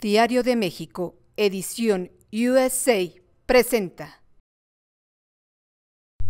Diario de México, edición USA, presenta.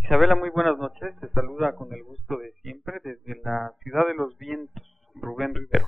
Isabela, muy buenas noches. Te saluda con el gusto de siempre desde la ciudad de los vientos, Rubén Rivero.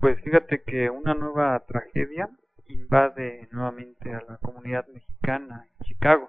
Pues fíjate que una nueva tragedia invade nuevamente a la comunidad mexicana en Chicago.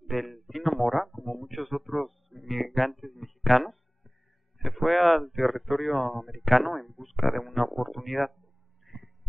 Del Tino Mora, como muchos otros migrantes mexicanos, se fue al territorio americano en busca de una oportunidad.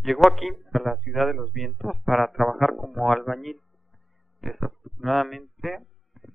Llegó aquí, a la ciudad de los vientos, para trabajar como albañil. Desafortunadamente,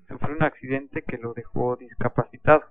sufrió un accidente que lo dejó discapacitado.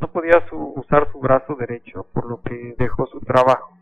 No podía usar su brazo derecho, por lo que dejó su trabajo.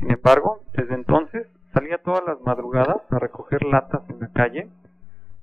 Sin embargo, desde entonces salía todas las madrugadas a recoger latas en la calle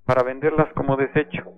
para venderlas como desecho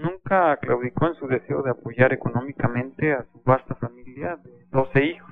nunca claudicó en su deseo de apoyar económicamente a su vasta familia de 12 hijos.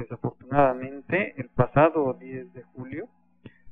Desafortunadamente, el pasado 10 de julio,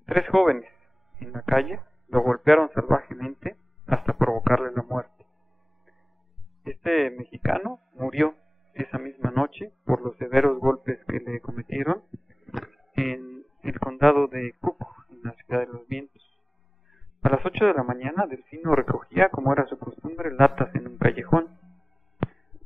tres jóvenes en la calle lo golpearon salvajemente hasta provocarle la muerte. Este mexicano murió esa misma noche por los severos golpes que le cometieron en el condado de Cook, en la ciudad de los vientos. A las ocho de la mañana, Delfino recogía, como era su costumbre, latas en un callejón.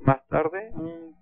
Más tarde, un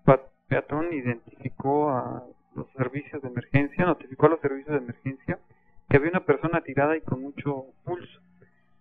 peatón identificó a los servicios de emergencia, notificó a los servicios de emergencia que había una persona tirada y con mucho pulso.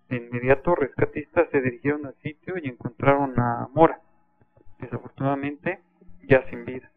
De inmediato, rescatistas se dirigieron al sitio y encontraron a Mora, desafortunadamente ya sin vida.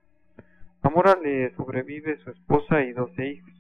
A Mora le sobrevive su esposa y doce hijos.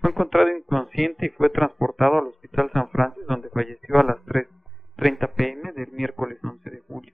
Fue encontrado inconsciente y fue transportado al Hospital San Francisco, donde falleció a las 3.30 pm del miércoles 11 de julio.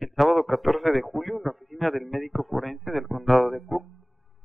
El sábado 14 de julio, la del médico forense del condado de Cook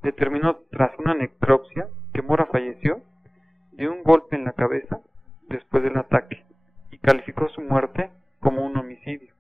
determinó tras una necropsia que Mora falleció de un golpe en la cabeza después del ataque y calificó su muerte como un homicidio.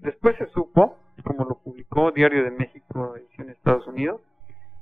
Después se supo, como lo publicó Diario de México, edición Estados Unidos,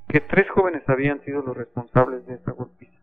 que tres jóvenes habían sido los responsables de esta golpiza.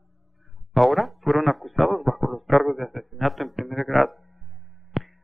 Ahora fueron acusados bajo los cargos de asesinato en primer grado.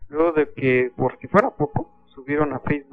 Luego de que, por si fuera poco, subieron a Facebook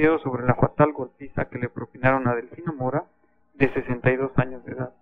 video sobre la fatal golpiza que le propinaron a Delfino Mora, de 62 años de edad.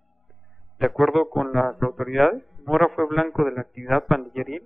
De acuerdo con las autoridades, Mora fue blanco de la actividad pandilleril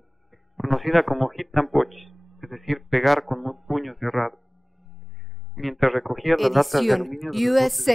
conocida como hit and poach, es decir, pegar con puños cerrados mientras recogía las latas de aluminio de,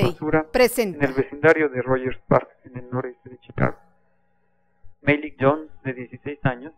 basura en el vecindario de Rogers Park, en el noreste de Chicago. Maylick Jones, de 16 años,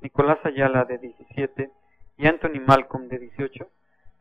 Nicolás Ayala, de 17, y Anthony Malcolm, de 18,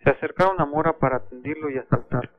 se acercaron a Mora para atenderlo y asaltarlo.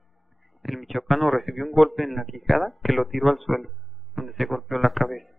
El michoacano recibió un golpe en la quijada que lo tiró al suelo, donde se golpeó la cabeza.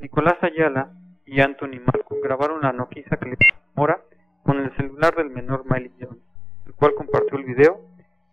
Nicolás Ayala y Anthony Malcolm grabaron la noquiza que le dio Mora con el celular del menor Maylick Jones el cual compartió el video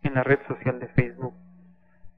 en la red social de Facebook.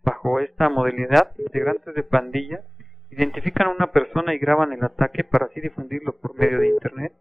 Bajo esta modalidad, integrantes de pandillas identifican a una persona y graban el ataque para así difundirlo por medio de Internet,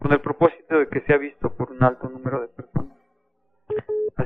con el propósito de que sea visto por un alto número de personas.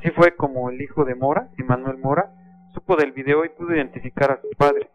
Así fue como el hijo de Mora, Emanuel Mora, supo del video y pudo identificar a su padre,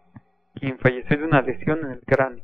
quien falleció de una lesión en el cráneo,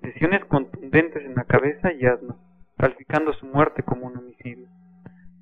lesiones contundentes en la cabeza y asma, calificando su muerte como un homicidio.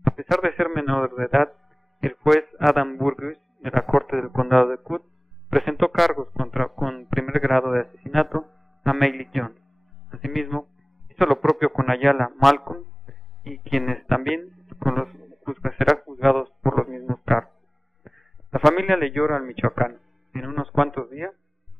A pesar de ser menor de edad, el juez Adam Burgess de la Corte del Condado de Cook presentó cargos contra, con primer grado de asesinato a Maylie Jones. Asimismo, hizo lo propio con Ayala Malcolm y quienes también con los serán juzgados por los mismos cargos. La familia le llora al Michoacán. En unos cuantos días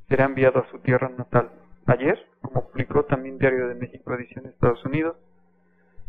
será enviado a su tierra natal. Ayer, como publicó también Diario de México Edición Estados Unidos,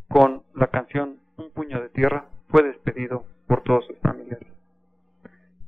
con la canción Un puño de tierra, fue despedido por todos sus familiares.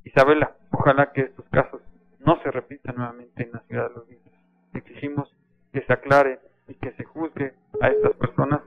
Isabela, ojalá que estos casos no se repitan nuevamente en la ciudad de los vientos. Exigimos que se aclare y que se juzgue a estas personas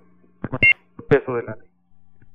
con el peso de la ley.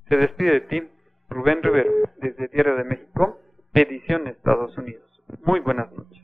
Se despide de ti, Rubén Rivero, desde Diario de México, edición Estados Unidos. Muy buenas noches.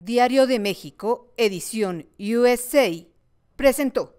Diario de México, edición USA, presentó.